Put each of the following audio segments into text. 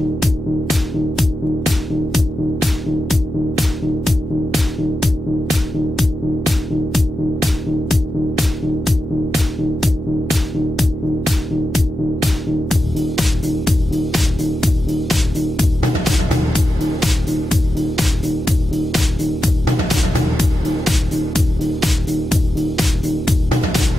Let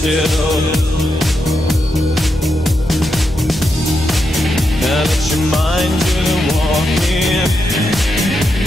still. Now let your mind do the walking,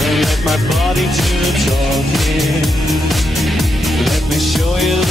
and let my body do the talking. Let me show you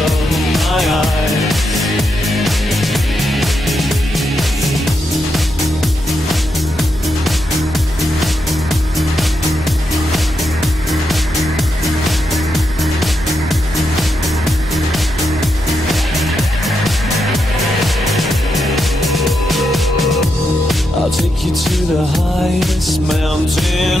take you to the highest mountain,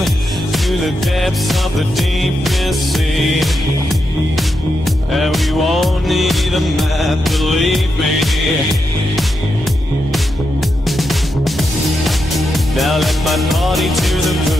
to the depths of the deepest sea. And we won't need a map, believe me. Now let my body do the moving,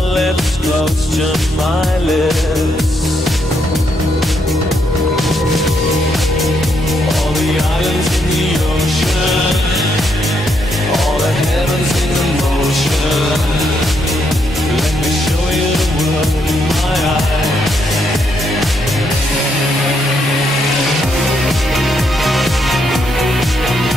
lips close to my lips.